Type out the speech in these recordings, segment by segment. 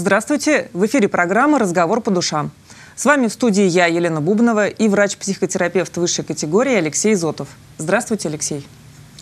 Здравствуйте! В эфире программа «Разговор по душам». С вами в студии я, Елена Бубнова, и врач-психотерапевт высшей категории Алексей Зотов. Здравствуйте, Алексей.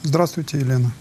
Здравствуйте, Елена.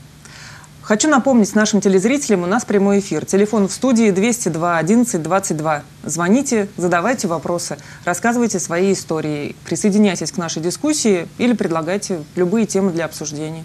Хочу напомнить нашим телезрителям, у нас прямой эфир. Телефон в студии 202 11 22. Звоните, задавайте вопросы, рассказывайте свои истории, присоединяйтесь к нашей дискуссии или предлагайте любые темы для обсуждения.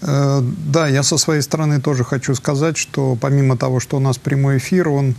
Э, да, я со своей стороны тоже хочу сказать, что помимо того, что у нас прямой эфир, он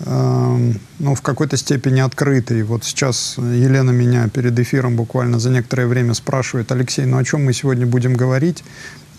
э, ну, в какой-то степени открытый. Вот сейчас Елена меня перед эфиром буквально за некоторое время спрашивает, Алексей, ну о чем мы сегодня будем говорить?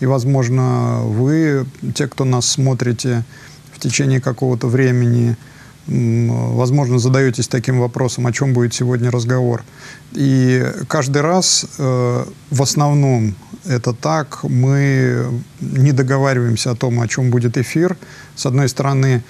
И, возможно, вы, те, кто нас смотрите в течение какого-то времени, возможно, задаетесь таким вопросом, о чем будет сегодня разговор. И каждый раз, э, в основном, это так, мы не договариваемся о том, о чем будет эфир. С одной стороны,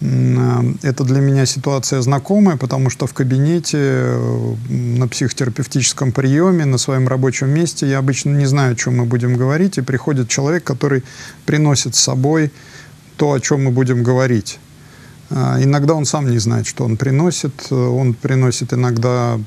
э, это для меня ситуация знакомая, потому что в кабинете, на психотерапевтическом приеме, на своем рабочем месте я обычно не знаю, о чем мы будем говорить, и приходит человек, который приносит с собой то, о чем мы будем говорить. А, иногда он сам не знает, что он приносит. Он приносит иногда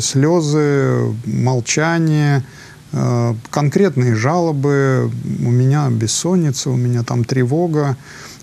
слезы, молчание, а, конкретные жалобы. У меня бессонница, у меня там тревога.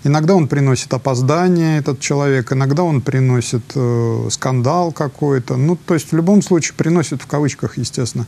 Иногда он приносит опоздание, этот человек, иногда он приносит э, скандал какой-то. Ну, то есть в любом случае приносит в кавычках, естественно.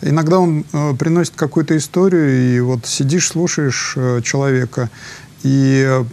Иногда он э, приносит какую-то историю, и вот сидишь, слушаешь э, человека, и э,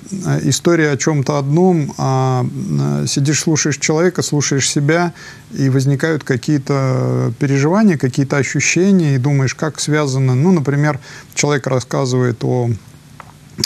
история о чем-то одном, а э, сидишь, слушаешь человека, слушаешь себя, и возникают какие-то переживания, какие-то ощущения, и думаешь, как связано. Ну, например, человек рассказывает о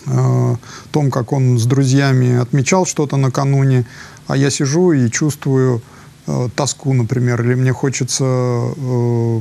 э, том, как он с друзьями отмечал что-то накануне, а я сижу и чувствую э, тоску, например, или мне хочется э,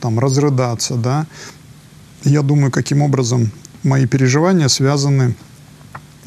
там разрыдаться, да. Я думаю, каким образом мои переживания связаны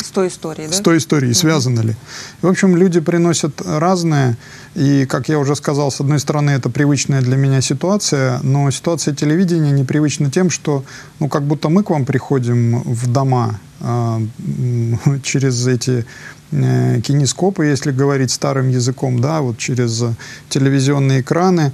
с той историей, да? С той историей, mm-hmm. связаны ли. В общем, люди приносят разное, и, как я уже сказал, с одной стороны, это привычная для меня ситуация, но ситуация телевидения непривычна тем, что, ну, как будто мы к вам приходим в дома э, через эти э, кинескопы, если говорить старым языком, да, вот через телевизионные экраны,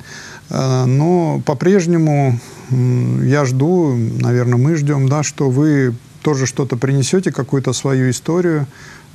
э, но по-прежнему я жду, наверное, мы ждем, да, что вы тоже что-то принесете, какую-то свою историю,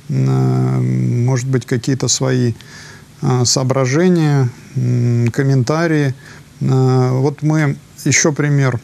может быть, какие-то свои а, соображения, комментарии. А, вот мы еще пример.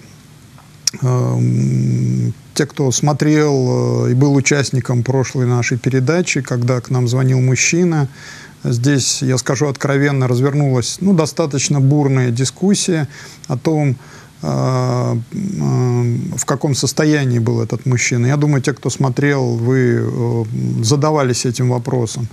А, те, кто смотрел и был участником прошлой нашей передачи, когда к нам звонил мужчина, здесь, я скажу откровенно, развернулась ну, достаточно бурная дискуссия о том, в каком состоянии был этот мужчина. Я думаю, те, кто смотрел, вы э, задавались этим вопросом.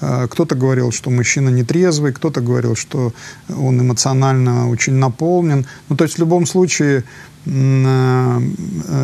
А, кто-то говорил, что мужчина нетрезвый, кто-то говорил, что он эмоционально очень наполнен. Ну, то есть в любом случае, э,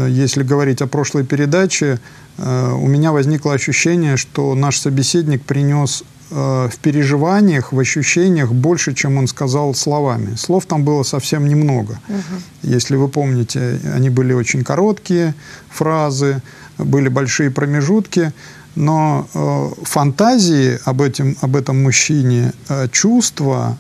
если говорить о прошлой передаче, э, у меня возникло ощущение, что наш собеседник принес Э, в переживаниях, в ощущениях больше, чем он сказал словами. Слов там было совсем немного. Угу. Если вы помните, они были очень короткие фразы, были большие промежутки, но э, фантазии об, этом об этом мужчине, э, чувства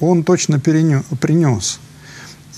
он точно перенес, принес.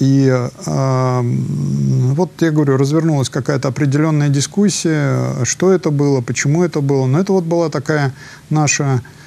И э, вот я говорю, развернулась какая-то определенная дискуссия, что это было, почему это было. Но это вот была такая наша Э,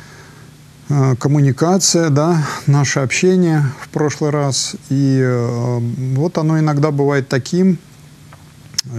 коммуникация, да, наше общение в прошлый раз. И э, вот оно иногда бывает таким.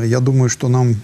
Я думаю, что нам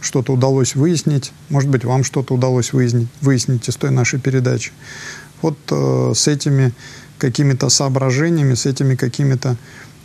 что-то удалось выяснить. Может быть, вам что-то удалось выяснить, выяснить из той нашей передачи. Вот э, с этими какими-то соображениями, с этими какими-то Э,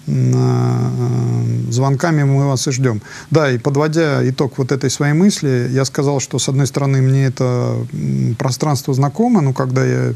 звонками мы вас и ждем. Да, и подводя итог вот этой своей мысли, я сказал, что с одной стороны мне это пространство знакомо, но когда я,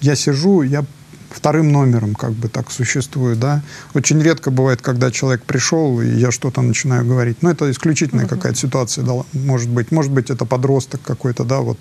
я сижу, я вторым номером как бы так существую, да. Очень редко бывает, когда человек пришел, и я что-то начинаю говорить. Но это исключительная uh-huh. какая-то ситуация, да, может быть. Может быть, это подросток какой-то, да, вот,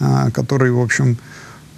а, который, в общем,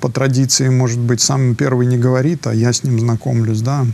по традиции, может быть, сам первый не говорит, а я с ним знакомлюсь, да.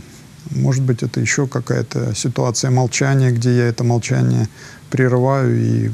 Может быть, это еще какая-то ситуация молчания, где я это молчание прерываю и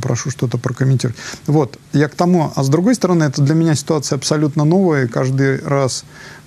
прошу что-то прокомментировать. Вот, я к тому, а с другой стороны, это для меня ситуация абсолютно новая, каждый раз,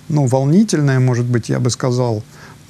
ну, волнительная, может быть, я бы сказал,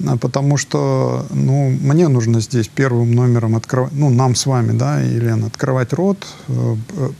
а, потому что, ну, мне нужно здесь первым номером открывать, ну, нам с вами, да, Елена, открывать рот, э,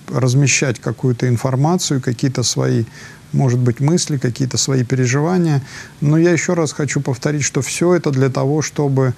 размещать какую-то информацию, какие-то свои может быть, мысли, какие-то свои переживания. Но я еще раз хочу повторить, что все это для того, чтобы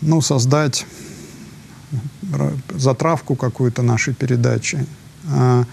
ну, создать затравку какую-то нашей передачи. А,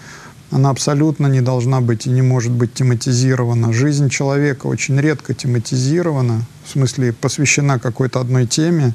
она абсолютно не должна быть и не может быть тематизирована. Жизнь человека очень редко тематизирована, в смысле посвящена какой-то одной теме.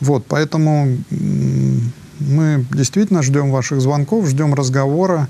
Вот, поэтому мы действительно ждем ваших звонков, ждем разговора.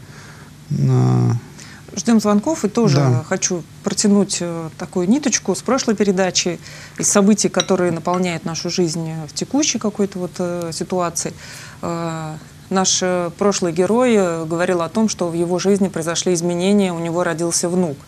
Ждем звонков и тоже да. хочу протянуть э, такую ниточку с прошлой передачи, из событий, которые наполняют нашу жизнь в текущей какой-то вот э, ситуации. Э, наш прошлый герой говорил о том, что в его жизни произошли изменения, у него родился внук.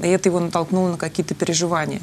И это его натолкнуло на какие-то переживания.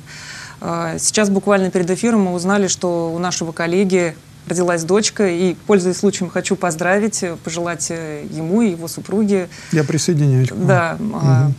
Сейчас буквально перед эфиром мы узнали, что у нашего коллеги родилась дочка, и, пользуясь случаем, хочу поздравить, э, пожелать э, ему и его супруге. Я присоединяюсь. Да, угу.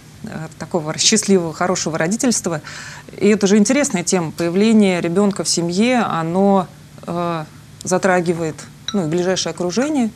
такого счастливого, хорошего родительства. И это же интересная тема. Появление ребенка в семье, оно э, затрагивает ну, ближайшее окружение,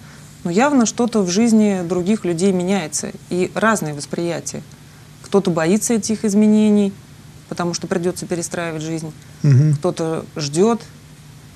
но явно что-то в жизни других людей меняется. И разные восприятия. Кто-то боится этих изменений, потому что придется перестраивать жизнь. Угу. Кто-то ждет,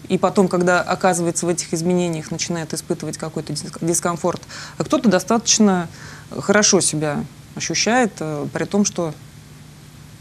и потом, когда оказывается в этих изменениях, начинает испытывать какой-то дискомфорт. А кто-то достаточно хорошо себя ощущает, э, при том, что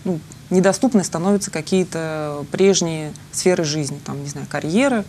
ну, недоступны становятся какие-то прежние сферы жизни, там, не знаю, карьера,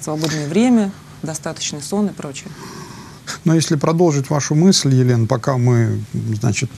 свободное время, достаточный сон и прочее. Но если продолжить вашу мысль, Елена, пока мы, значит,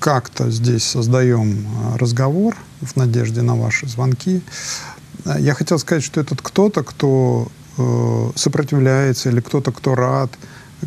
как-то здесь создаем э, разговор в надежде на ваши звонки, я хотел сказать, что этот кто-то, кто э, сопротивляется, или кто-то, кто рад,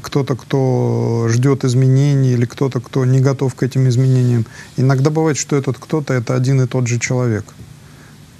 кто-то, кто ждет изменений, или кто-то, кто не готов к этим изменениям. Иногда бывает, что этот кто-то — это один и тот же человек.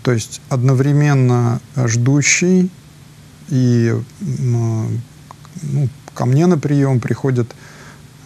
То есть одновременно ждущий, и ну, ко мне на прием приходят,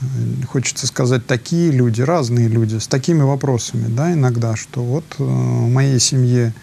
э, хочется сказать, такие люди, разные люди, с такими вопросами, да, иногда, что вот э, в моей семье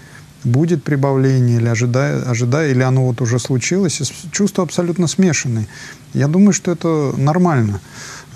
будет прибавление или ожидая, ожидая, или оно вот уже случилось. Чувства абсолютно смешанные. Я думаю, что это нормально,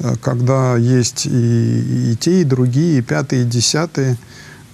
э, когда есть и, и те, и другие, и пятые, и десятые.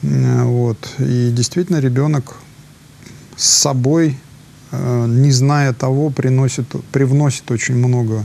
Вот. И действительно ребенок с собой, э, не зная того, приносит, привносит очень много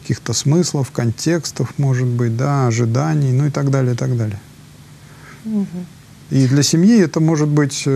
каких-то смыслов, контекстов, может быть, да, ожиданий, ну и так далее, и так далее. Угу. И для семьи это может быть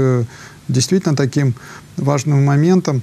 действительно таким важным моментом.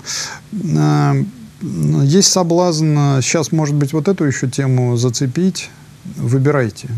А, есть соблазн, сейчас, может быть, вот эту еще тему зацепить. Выбирайте.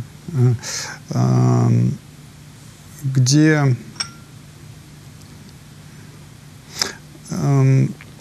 Где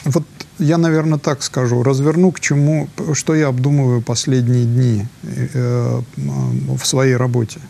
вот я, наверное, так скажу, разверну к чему, что я обдумываю последние дни э, в своей работе.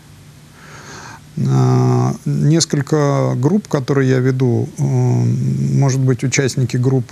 А, несколько групп, которые я веду, э, может быть, участники групп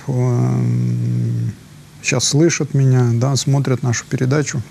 сейчас э, слышат меня, да, смотрят нашу передачу.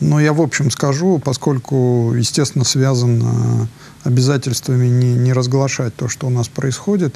Но я, в общем, скажу, поскольку, естественно, связан э, обязательствами не, не разглашать то, что у нас происходит,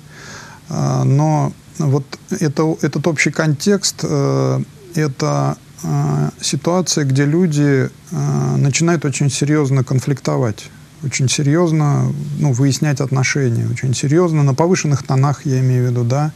но вот это, этот общий контекст – это э, ситуация, где люди э, начинают очень серьезно конфликтовать, очень серьезно ну, выяснять отношения, очень серьезно, на повышенных тонах, я имею в виду, да,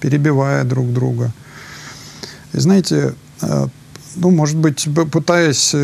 перебивая друг друга. И знаете, э, ну, может быть, пытаясь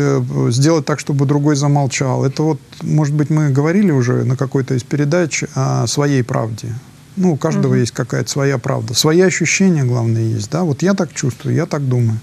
сделать так, чтобы другой замолчал. Это вот, может быть, мы говорили уже на какой-то из передач о своей правде. Ну, у каждого угу. есть какая-то своя правда. Свои ощущения, главное, есть. Да? Вот я так чувствую, я так думаю.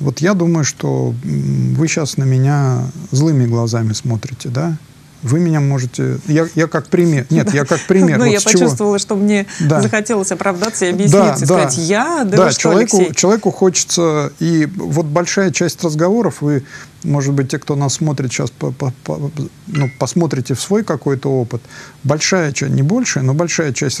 Вот я думаю, что вы сейчас на меня злыми глазами смотрите, да? Вы меня можете... Я, я как пример... Нет, я как пример. Ну, вот я почувствовала, что мне да. захотелось оправдаться и объяснить, да, и сказать, да. я... Да, да человеку, Алексей? человеку хочется... И вот большая часть разговоров, вы, может быть, те, кто нас смотрит сейчас, по, по, по, ну, посмотрите в свой какой-то опыт. Большая часть, не большая, но большая часть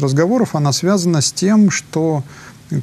разговоров, она связана с тем, что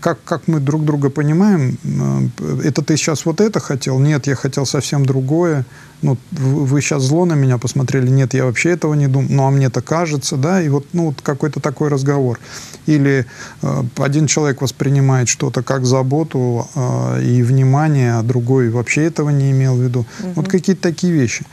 как, как мы друг друга понимаем, э, это ты сейчас вот это хотел, нет, я хотел совсем другое, ну, вы сейчас зло на меня посмотрели, нет, я вообще этого не думаю, ну, а мне-то кажется, да, и вот, ну, вот какой-то такой разговор. Или э, один человек воспринимает что-то как заботу э, и внимание, а другой вообще этого не имел в виду. Угу. Вот какие-то такие вещи.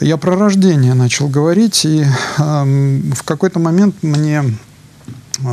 Я про рождение начал говорить, и э, в какой-то момент мне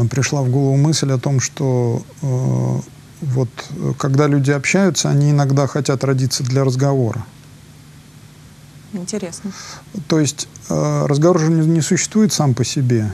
пришла в голову мысль о том, что э, вот когда люди общаются, они иногда хотят родиться для разговора. Интересно. То есть э, разговор же не, не существует сам по себе.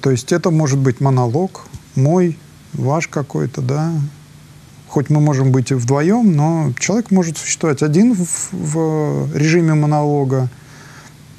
То есть это может быть монолог, мой, ваш какой-то, да, хоть мы можем быть и вдвоем, но человек может существовать один в, в режиме монолога,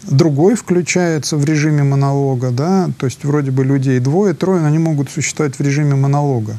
другой включается в режиме монолога, да, то есть вроде бы людей двое, трое, но они могут существовать в режиме монолога.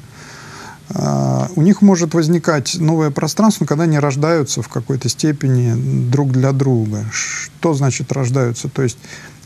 Uh, у них может возникать новое пространство, когда они рождаются в какой-то степени друг для друга. Что значит рождаются? То есть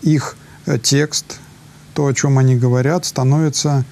их э, текст, то, о чем они говорят, становится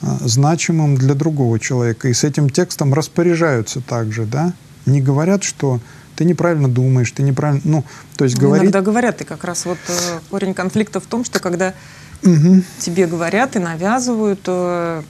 а, значимым для другого человека. И с этим текстом распоряжаются также, да? Не говорят, что ты неправильно думаешь, ты неправильно... Ну, то есть ну, говорить... Иногда говорят, и как раз вот э, корень конфликта в том, что когда угу. тебе говорят и навязывают э,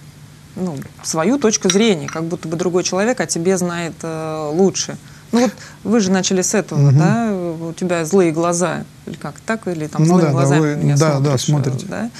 ну, свою точку зрения, как будто бы другой человек о тебе знает э, лучше. Ну вот вы же начали с этого, угу. да? У тебя злые глаза, или как так, или там ну, злыми да, глазами да, вы, меня да, смотришь, да, смотрите. Да?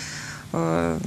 Э,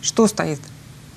что стоит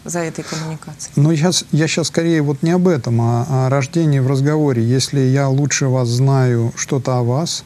за этой коммуникацией? Ну, я, я сейчас скорее вот не об этом, а о рождении в разговоре. Если я лучше вас знаю что-то о вас,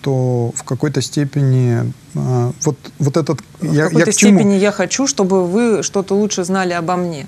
то в какой-то степени э, вот, вот этот... В я, какой-то я степени я хочу, чтобы вы что-то лучше знали обо мне.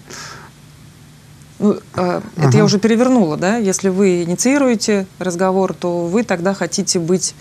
Ну, э, ага. Это я уже перевернула, да? Если вы инициируете разговор, то вы тогда хотите быть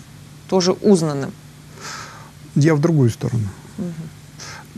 тоже узнанным. Я в другую сторону. Угу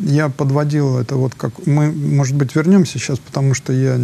я подводил это вот как... Мы, может быть, вернемся сейчас, потому что я...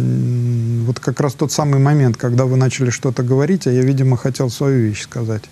Вот как раз тот самый момент, когда вы начали что-то говорить, а я, видимо, хотел свою вещь сказать.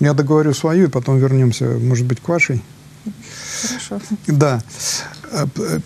Я договорю свою, и потом вернемся, может быть, к вашей. Хорошо. Да. Э, э,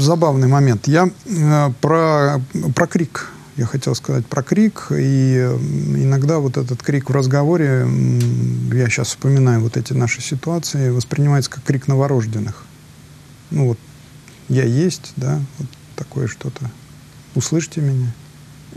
забавный момент. Я э, про, про крик я хотел сказать про крик, и иногда вот этот крик в разговоре, я сейчас вспоминаю вот эти наши ситуации, воспринимается как крик новорожденных. Ну вот, я есть, да, вот такое что-то. Услышьте меня.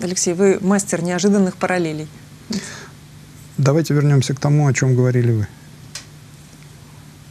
Алексей, вы мастер неожиданных параллелей. Давайте вернемся к тому, о чем говорили вы.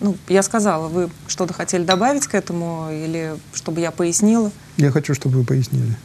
Ну, я сказала, вы что-то хотели добавить к этому или чтобы я пояснила? Я хочу, чтобы вы пояснили.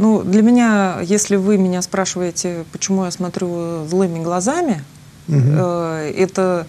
Ну, для меня, если вы меня спрашиваете, почему я смотрю злыми глазами, угу. э, это,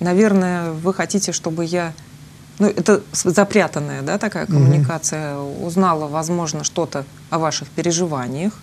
наверное, вы хотите, чтобы я ну, это запрятанная, да, такая коммуникация, угу. узнала, возможно, что-то о ваших переживаниях.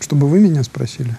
Чтобы вы меня спросили?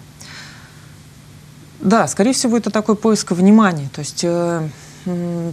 Да, скорее всего, это такой поиск внимания. То есть э,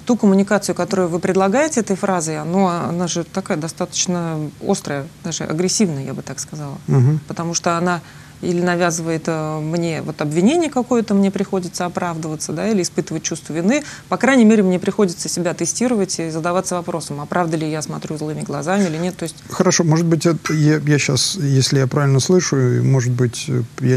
ту коммуникацию, которую вы предлагаете этой фразой, она, она же такая достаточно острая, даже агрессивная, я бы так сказала. Угу. Потому что она или навязывает э, мне вот обвинение какое-то, мне приходится оправдываться, да, или испытывать чувство вины. По крайней мере, мне приходится себя тестировать и задаваться вопросом, а правда ли я смотрю злыми глазами или нет. То есть... Хорошо, может быть, это, я, я сейчас, если я правильно слышу, может быть, я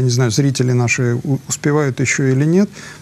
не знаю, зрители наши успевают еще или нет, Э,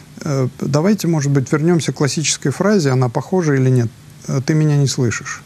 давайте, может быть, вернемся к классической фразе, она похожа или нет. Э, Ты меня не слышишь.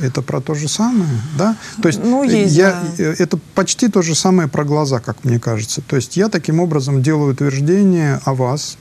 Это про то же самое, да? То есть, ну, есть, я, да. Э, это почти то же самое про глаза, как мне кажется. То есть я таким образом делаю утверждение о вас,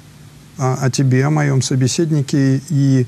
о, о тебе, о моем собеседнике, и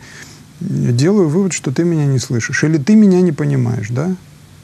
делаю вывод, что ты меня не слышишь. Или ты меня не понимаешь, да?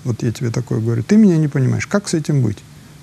Вот я тебе такое говорю. Ты меня не понимаешь. Как с этим быть?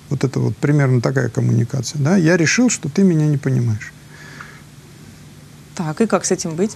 Вот это вот примерно такая коммуникация. Да? Я решил, что ты меня не понимаешь. Так, и как с этим быть?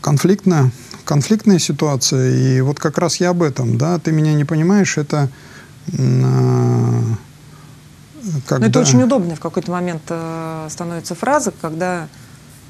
Конфликтная, конфликтная ситуация. И вот как раз я об этом. Да? Ты меня не понимаешь, это... Э, когда... Но это очень удобно в какой-то момент э, становится фраза, когда,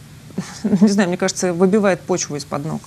не знаю, мне кажется, выбивает почву из-под ног.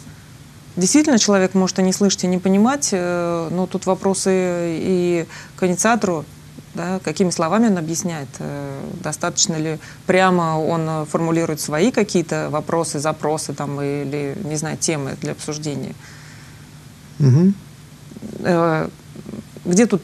Действительно, человек может и не слышать, и не понимать, э, но тут вопросы и к инициатору, Да? Какими словами он объясняет? Э, достаточно ли прямо он формулирует свои какие-то вопросы, запросы там, или, не знаю, темы для обсуждения? Угу. Где тут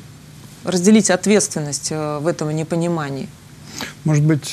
разделить ответственность в этом непонимании? Может быть,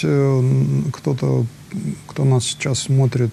кто-то, кто нас сейчас смотрит,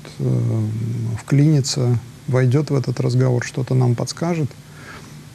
вклинится, войдет в этот разговор, что-то нам подскажет –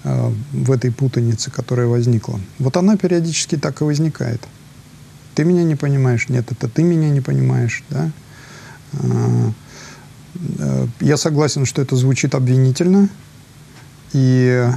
Э, в этой путанице, которая возникла. Вот она периодически так и возникает. Ты меня не понимаешь, нет, это ты меня не понимаешь, да? Э, э, я согласен, что это звучит обвинительно, и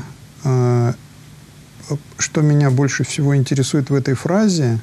что меня больше всего интересует в этой фразе,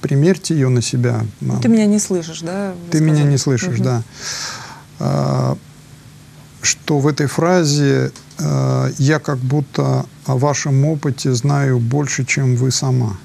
примерьте ее на себя. Ты меня не слышишь, да? Ты сказали? меня не слышишь, угу. да что в этой фразе э, я как будто о вашем опыте знаю больше, чем вы сама.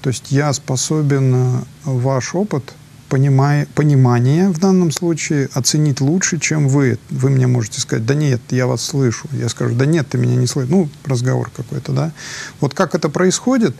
То есть я способен э, ваш опыт понимая, понимание в данном случае оценить лучше, чем вы. Вы мне можете сказать, да нет, я вас слышу. Я скажу, да нет, ты меня не слышишь. Ну, разговор какой-то, да. Вот как это происходит,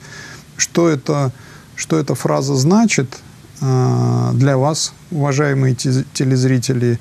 что это, что эта фраза значит э, для вас, уважаемые телезрители,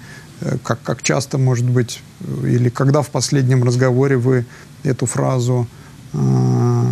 как, как часто, может быть, или когда в последнем разговоре вы эту фразу э,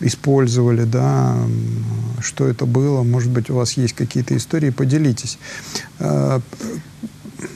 использовали, да, что это было, может быть, у вас есть какие-то истории, поделитесь. Э,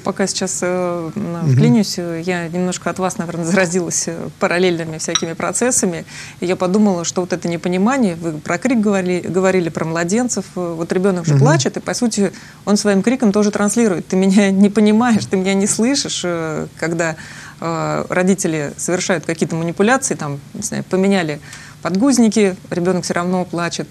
пока сейчас э, вклинюсь, угу. я немножко от вас, наверное, заразилась э, параллельными всякими процессами. И я подумала, что вот это непонимание, вы про крик говорили, говорили про младенцев, э, вот ребенок же угу. плачет, и, по сути, он своим криком тоже транслирует. Ты меня не понимаешь, ты меня не слышишь, э, когда э, родители совершают какие-то манипуляции, там, не знаю, поменяли подгузники, ребенок все равно плачет,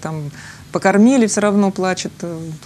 там, покормили, все равно плачет.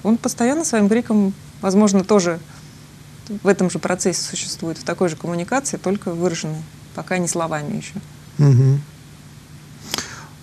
Он постоянно своим криком, возможно, тоже в этом же процессе существует, в такой же коммуникации, только выраженной, пока не словами еще. Угу.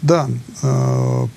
Да. Э,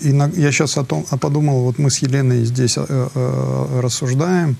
и на, я сейчас о том подумал, вот мы с Еленой здесь э, э, рассуждаем,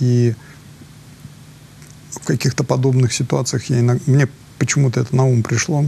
и в каких-то подобных ситуациях я иногда, мне почему-то это на ум пришло,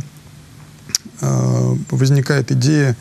возникает идея,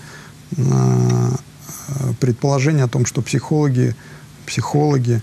предположение о том, что психологи психологи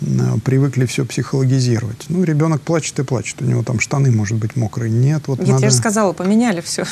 э, привыкли все психологизировать. Ну, ребенок плачет и плачет, у него там штаны, может быть, мокрые. Нет, вот Я надо... тебе же сказала, поменяли все.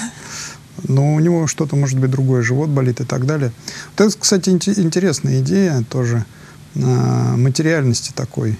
Но у него что-то, может быть, другое, живот болит и так далее. Это, кстати, интересная идея тоже э, материальности такой.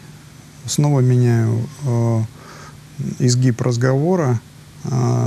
Снова меняю э, изгиб разговора,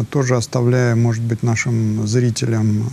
тоже оставляя, может быть, нашим зрителям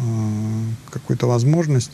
какую-то возможность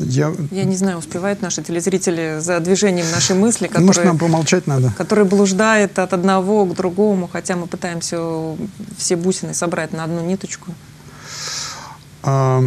я... я не знаю, успевают наши телезрители за движением нашей мысли, которая, Может, нам помолчать надо? Который блуждает от одного к другому, хотя мы пытаемся все бусины собрать на одну ниточку. А,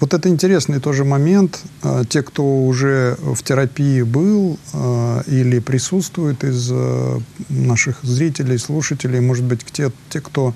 вот это интересный тоже момент. А, те, кто уже в терапии был а, или присутствует из а, наших зрителей, слушателей, может быть, те, те кто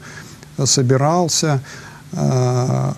собирался, а,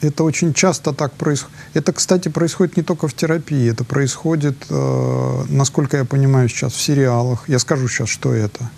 это очень часто так происходит. Это, кстати, происходит не только в терапии, это происходит, э, насколько я понимаю сейчас, в сериалах. Я скажу сейчас, что это.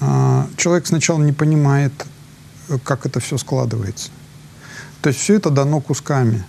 Э, человек сначала не понимает, как это все складывается. То есть все это дано кусками.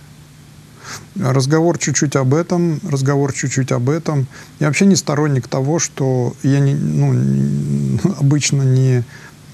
Разговор чуть-чуть об этом, разговор чуть-чуть об этом. Я вообще не сторонник того, что я не, ну, обычно не,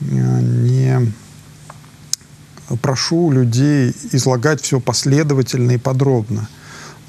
не прошу людей излагать все последовательно и подробно,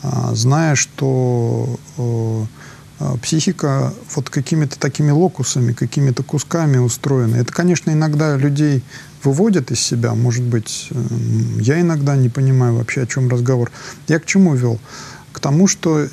а, зная, что а, психика вот какими-то такими локусами, какими-то кусками устроена. Это, конечно, иногда людей выводит из себя. Может быть, я иногда не понимаю вообще, о чем разговор. Я к чему вел? К тому, что э,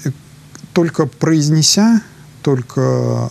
только произнеся, только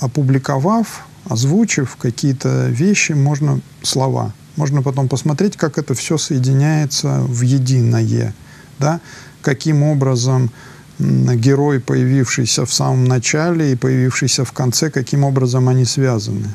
опубликовав, озвучив какие-то вещи, можно слова – можно потом посмотреть, как это все соединяется в единое. Да? Каким образом герой, появившийся в самом начале и появившийся в конце, каким образом они связаны.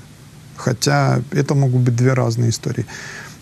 Хотя это могут быть две разные истории.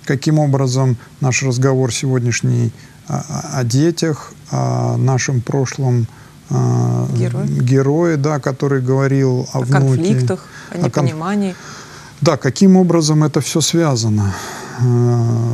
Каким образом наш разговор сегодняшний о, о детях, о нашем прошлом Герой. герое, да, который говорил о, о внуке. конфликтах, о непонимании. О Да, каким образом это все связано? Э,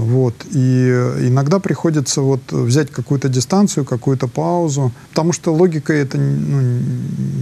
вот. И иногда приходится вот взять какую-то дистанцию, какую-то паузу, потому что логикой это ну,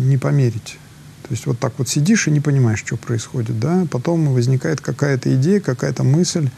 не померить. То есть вот так вот сидишь и не понимаешь, что происходит, да, потом возникает какая-то идея, какая-то мысль,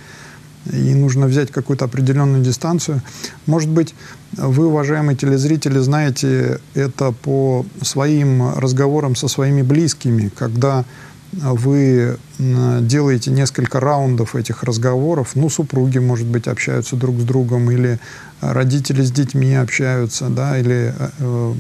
и нужно взять какую-то определенную дистанцию. Может быть, вы, уважаемые телезрители, знаете это по своим разговорам со своими близкими, когда вы делаете несколько раундов этих разговоров, ну, супруги, может быть, общаются друг с другом, или родители с детьми общаются, да, или э, э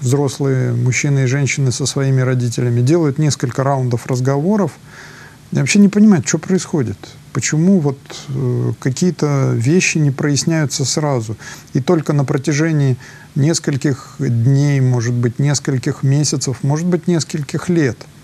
взрослые мужчины и женщины со своими родителями делают несколько раундов разговоров, и вообще не понимают, что происходит. Почему вот э, какие-то вещи не проясняются сразу. И только на протяжении нескольких дней, может быть, нескольких месяцев, может быть, нескольких лет – Э,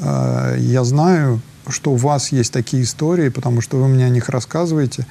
я знаю, что у вас есть такие истории, потому что вы мне о них рассказываете,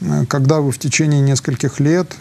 э, когда вы в течение нескольких лет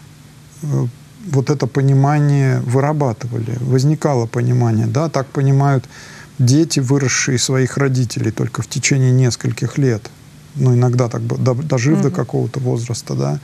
э, вот это понимание вырабатывали, возникало понимание, да, так понимают дети, выросшие своих родителей только в течение нескольких лет, ну, иногда так, дожив mm-hmm. до какого-то возраста, да.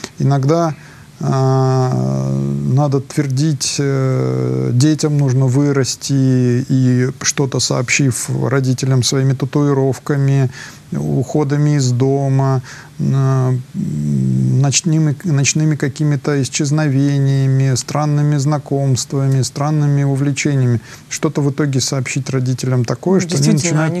Иногда а, надо твердить э, детям, нужно вырасти и что-то сообщив родителям своими татуировками, уходами из дома, ночными, ночными какими-то исчезновениями, странными знакомствами, странными увлечениями. Что-то в итоге сообщить родителям такое, что они начинают они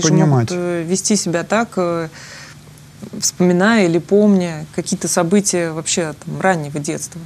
понимать. Могут э, вести себя так, э, вспоминая или помня какие-то события вообще там, раннего детства,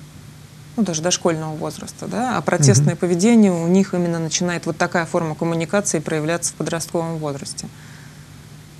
ну даже дошкольного возраста, да, а протестное угу. поведение у них именно начинает вот такая форма коммуникации проявляться в подростковом возрасте.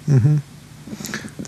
Угу.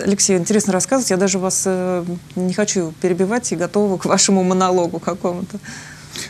Алексей, интересно рассказывать. Я даже вас э, не хочу перебивать и готова к вашему монологу какому-то.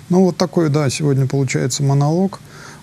Ну вот такой, да, сегодня получается монолог.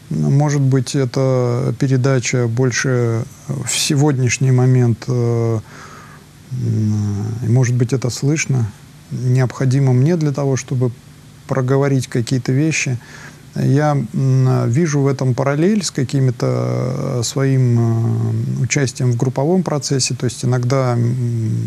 Может быть, это передача больше в сегодняшний момент э, может быть, это слышно, необходимо мне для того, чтобы проговорить какие-то вещи. Я вижу в этом параллель с каким-то э, своим э, участием в групповом процессе. То есть иногда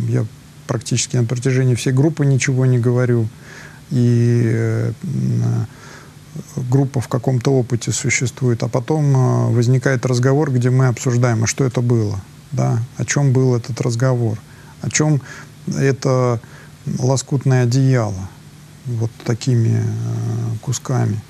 я практически на протяжении всей группы ничего не говорю. И э, группа в каком-то опыте существует, а потом возникает разговор, где мы обсуждаем, а что это было, да, о чем был этот разговор – о чем это лоскутное одеяло вот такими э, кусками.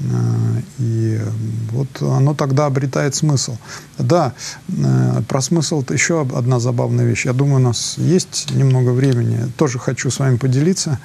Э, и вот оно тогда обретает смысл. Да, э, про смысл это еще одна забавная вещь. Я думаю, у нас есть немного времени. Тоже хочу с вами поделиться.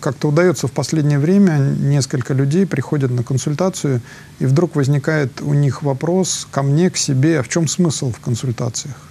Как-то удается в последнее время несколько людей приходят на консультацию, и вдруг возникает у них вопрос ко мне, к себе, а в чем смысл в консультациях?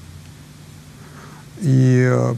И э,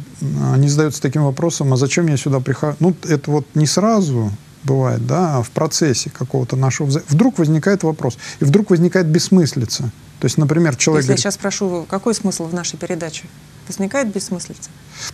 они задаются таким вопросом, а зачем я сюда прихожу? Ну, это вот не сразу бывает, да, а в процессе какого-то нашего... Вза... Вдруг возникает вопрос, и вдруг возникает бессмыслица. То есть, например, человек... Если говорит, я сейчас спрошу, какой смысл в нашей передаче? Возникает бессмыслица?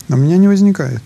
У меня не возникает.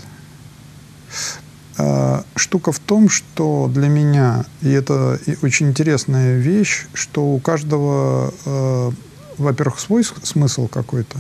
А, штука в том, что для меня, и это очень интересная вещь, что у каждого, э, во-первых, свой смысл какой-то,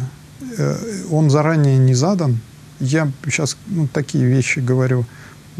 он заранее не задан. Я сейчас ну, такие вещи говорю,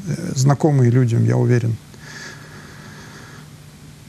э, знакомые людям, я уверен.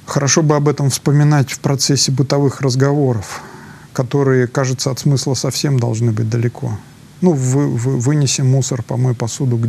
Хорошо бы об этом вспоминать в процессе бытовых разговоров, которые, кажется, от смысла совсем должны быть далеко. Ну, вы, вы, вынеси мусор, помой посуду.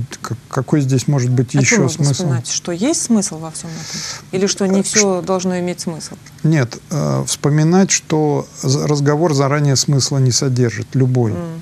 Какой здесь может быть а еще смысл? Вспоминать, что есть смысл во всем этом? Или что не все э, должно иметь смысл? Нет, э, вспоминать, что разговор заранее смысла не содержит, любой. Mm.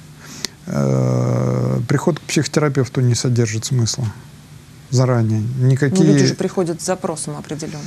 Э, приход к психотерапевту не содержит смысла заранее. Никакие... Ну, люди же приходят с запросом определенным.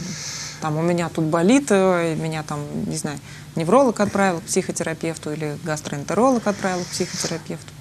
Там у меня тут болит, э, меня там, не знаю, невролог отправил к психотерапевту или гастроэнтеролог отправил к психотерапевту.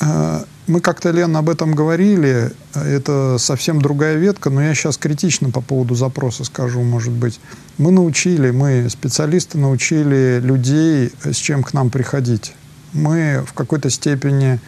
Э, мы как-то, Лен, об этом говорили. Это совсем другая ветка, но я сейчас критично по поводу запроса скажу, может быть. Мы научили, мы, специалисты, научили людей, с чем к нам приходить. Мы в какой-то степени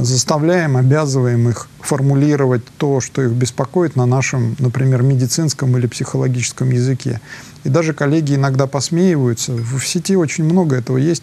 заставляем, обязываем их формулировать то, что их беспокоит на нашем, например, медицинском или психологическом языке. И даже коллеги иногда посмеиваются. В сети очень много этого есть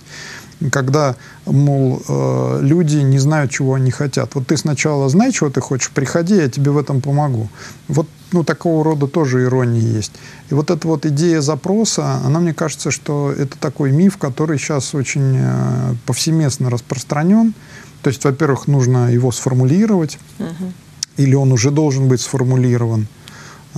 когда, мол, э, люди не знают, чего они хотят. Вот ты сначала знай, чего ты хочешь, приходи, я тебе в этом помогу. Вот ну, такого рода тоже ирония есть. И вот эта вот идея запроса, она, мне кажется, что это такой миф, который сейчас очень э, повсеместно распространен. То есть, во-первых, нужно его сформулировать, угу. или он уже должен быть сформулирован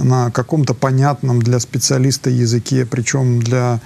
на каком-то понятном для специалиста языке, причем для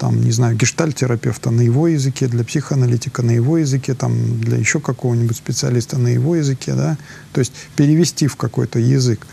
там, не знаю, гештальтерапевта на его языке, для психоаналитика на его языке, там, для еще какого-нибудь специалиста на его языке, да, то есть перевести в какой-то язык.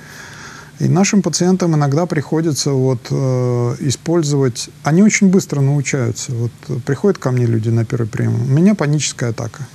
И нашим пациентам иногда приходится вот, э, использовать, они очень быстро научаются. Вот приходят ко мне люди на первый прием, у меня паническая атака.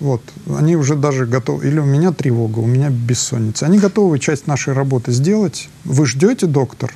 Вот, они уже даже готовы, или у меня тревога, у меня бессонница. Они готовы часть нашей работы сделать. Вы ждете, доктор,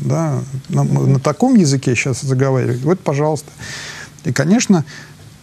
да, на, на таком языке сейчас заговаривать, вот, пожалуйста. И, конечно,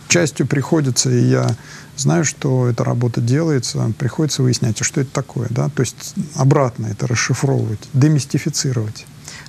частью приходится, и я знаю, что эта работа делается, приходится выяснять, а что это такое, да, то есть обратно это расшифровывать, демистифицировать.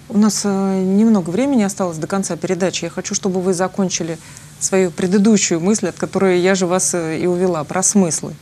У нас э, немного времени осталось до конца передачи. Я хочу, чтобы вы закончили свою предыдущую мысль, от которой я же вас э, и увела, про смыслы.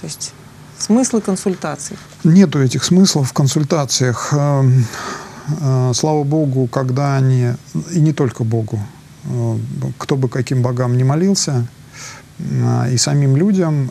То есть смыслы консультаций. Нету этих смыслов в консультациях. Э, слава Богу, когда они, и не только Богу, э, кто бы каким богам не молился, э, и самим людям,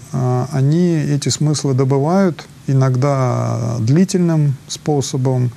они эти смыслы добывают иногда длительным способом,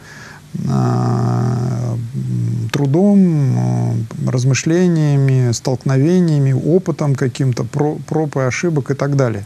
трудом, размышлениями, столкновениями, опытом каким-то, проб и ошибок и так далее.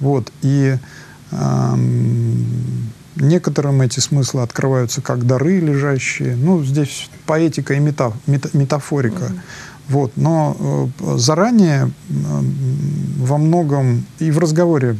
Вот. И эм, Некоторым эти смыслы открываются как дары лежащие. Ну, здесь поэтика и метаф, метафорика. Mm-hmm. Вот. Но э, заранее э, во многом и в разговоре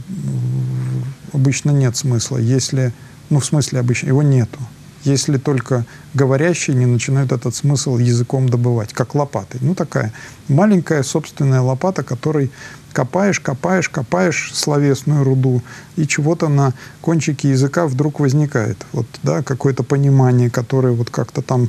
обычно нет смысла, если, ну, в смысле обычно его нету если только говорящие не начинают этот смысл языком добывать, как лопатой. Ну, такая маленькая собственная лопата, которой копаешь, копаешь, копаешь словесную руду, и чего-то на кончике языка вдруг возникает. Вот, да, какое-то понимание, которое вот как-то там...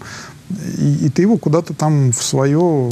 И, и ты его куда-то там в свое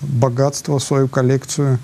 богатство, свою коллекцию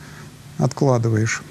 откладываешь.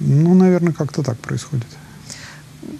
Ну, наверное, как-то так происходит.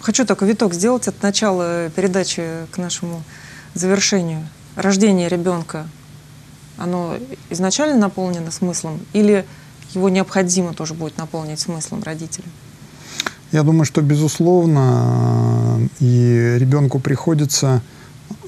Хочу только виток сделать от начала передачи к нашему завершению. Рождение ребенка, оно изначально наполнено смыслом или его необходимо тоже будет наполнить смыслом родителям? Я думаю, что безусловно, и ребенку приходится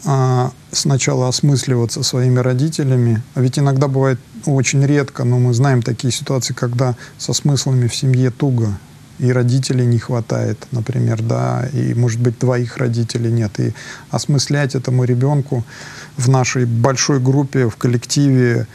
а, сначала осмысливаться своими родителями. А ведь иногда бывает очень редко, но мы знаем такие ситуации, когда со смыслами в семье туго и родителей не хватает, например, да, и, может быть, двоих родителей нет. И осмыслять этому ребенку в нашей большой группе, в коллективе,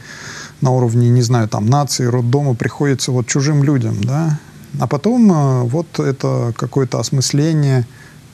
на уровне, не знаю, там, нации, роддома приходится вот чужим людям, да. А потом э, вот это какое-то осмысление,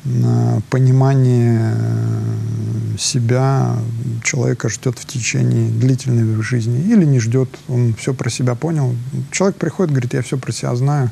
э, понимание э, себя человека ждет в течение длительной жизни или не ждет, он все про себя понял. Человек приходит, говорит, я все про себя знаю,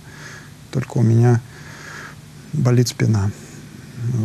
только у меня болит спина.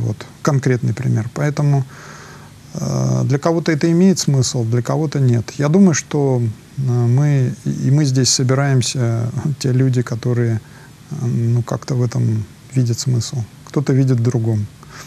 Вот конкретный пример. Поэтому э, для кого-то это имеет смысл, для кого-то нет. Я думаю, что э, мы и мы здесь собираемся те люди, которые э, ну как-то в этом видят смысл. Кто-то видит в другом.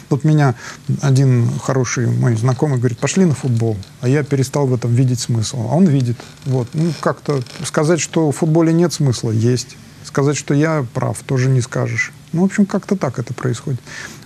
Вот меня один хороший мой знакомый говорит, пошли на футбол. А я перестал в этом видеть смысл. А он видит. Вот. Ну, как-то сказать, что в футболе нет смысла, есть. Сказать, что я прав, тоже не скажешь. Ну, в общем, как-то так это происходит.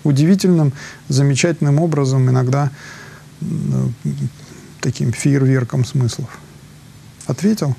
Удивительным, замечательным образом, иногда э, таким фейерверком смыслов. Ответил?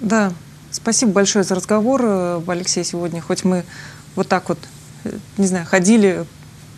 Да. Спасибо большое за разговор, э, Алексей, сегодня. Хоть мы вот так вот, э, не знаю, ходили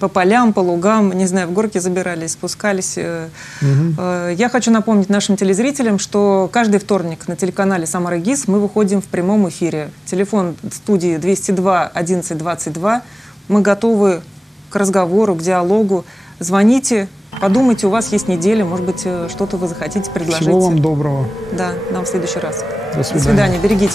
по полям, по лугам, не знаю, в горки забирались, спускались. Угу. Я хочу напомнить нашим телезрителям, что каждый вторник на телеканале «Самара ГИС» мы выходим в прямом эфире. Телефон студии 202 11 22. Мы готовы к разговору, к диалогу. Звоните, подумайте, у вас есть неделя, может быть, э, что-то вы захотите предложить. Всего вам доброго. Да, нам в следующий раз. До свидания. До свидания, берегите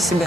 себя.